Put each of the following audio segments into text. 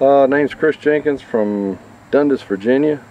Uh, name's Chris Jenkins from Dundas, Virginia.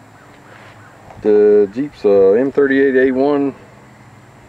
The Jeep's a M38A1,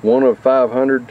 one of 500,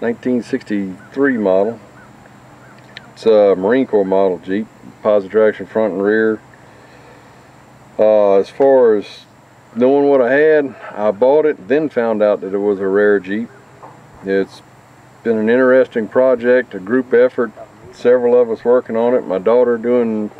1963 model. It's a Marine Corps model Jeep, positive traction front and rear. Uh, as far as knowing what I had, I bought it, then found out that it was a rare Jeep. It's been an interesting project, a group effort, several of us working on it. My daughter doing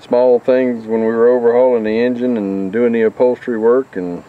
small things when we were overhauling the engine and doing the upholstery work and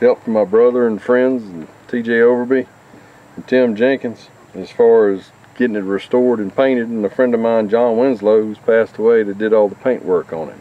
help from my brother and friends and TJ Overby and Tim Jenkins as far as getting it restored and painted. And a friend of mine John Winslow who's passed away that did all the paint work on it.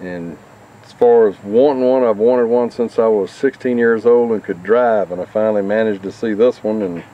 And as far as wanting one I've wanted one since I was 16 years old and could drive. And I finally managed to see this one and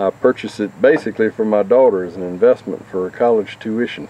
I purchased it basically for my daughter as an investment for college tuition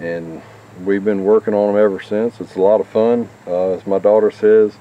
and we've been working on them ever since. It's a lot of fun. Uh, as my daughter says,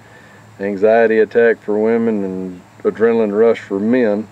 anxiety attack for women and adrenaline rush for men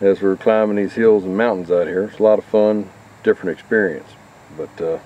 as we're climbing these hills and mountains out here. It's a lot of fun, different experience. But uh,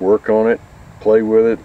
work on it, play with it.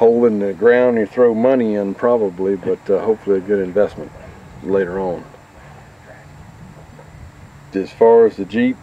Hole in the ground you throw money in probably, but uh, hopefully a good investment later on. As far as the Jeep,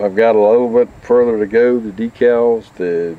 I've got a little bit further to go. The decals, the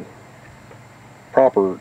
proper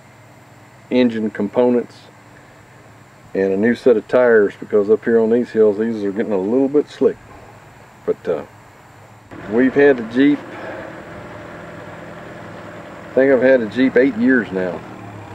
engine components, and a new set of tires because up here on these hills, these are getting a little bit slick. But uh, we've had the Jeep, I think I've had a Jeep eight years now.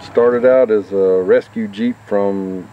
Started out as a rescue Jeep from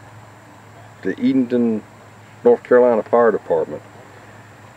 the Edenton, North Carolina Fire Department.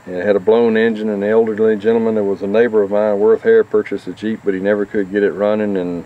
And it had a blown engine and the elderly gentleman that was a neighbor of mine Worth Hare purchased a Jeep but he never could get it running and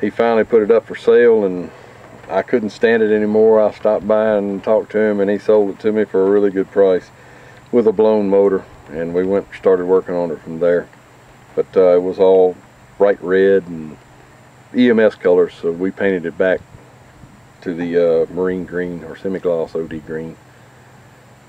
he finally put it up for sale and I couldn't stand it anymore. I stopped by and talked to him and he sold it to me for a really good price with a blown motor and we went started working on it from there. But uh, it was all bright red and EMS colors so we painted it back to the uh, marine green or semi-gloss OD green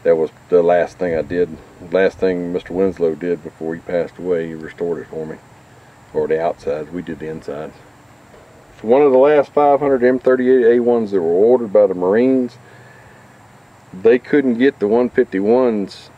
that was the last thing I did. Last thing Mr. Winslow did before he passed away, he restored it for me. Or the outsides, we did the insides. So one of the last 500 M38A1s that were ordered by the Marines, they couldn't get the 151s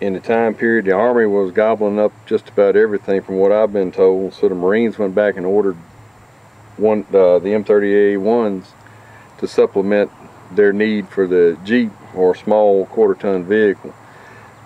in the time period. The Army was gobbling up just about everything from what I've been told. So the Marines went back and ordered one uh, the M38A1s to supplement their need for the Jeep or small quarter ton vehicle.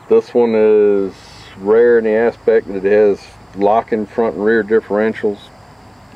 This one is rare in the aspect that it has locking front and rear differentials.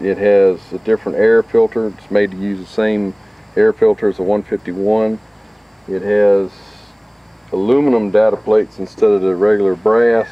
It has a different air filter. It's made to use the same air filter as a 151. It has aluminum data plates instead of the regular brass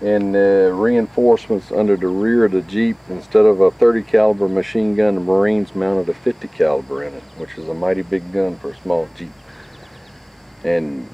and uh, reinforcements under the rear of the Jeep instead of a 30 caliber machine gun the Marines mounted a 50 caliber in it which is a mighty big gun for a small Jeep. And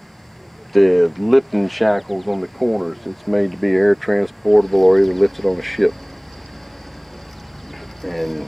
the lifting shackles on the corners it's made to be air transportable or either lifted on a ship. And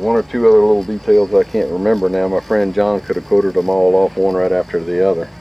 one or two other little details I can't remember now. My friend John could have quoted them all off one right after the other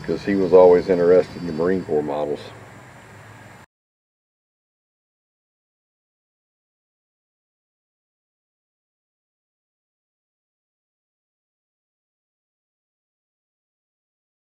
because he was always interested in the Marine Corps models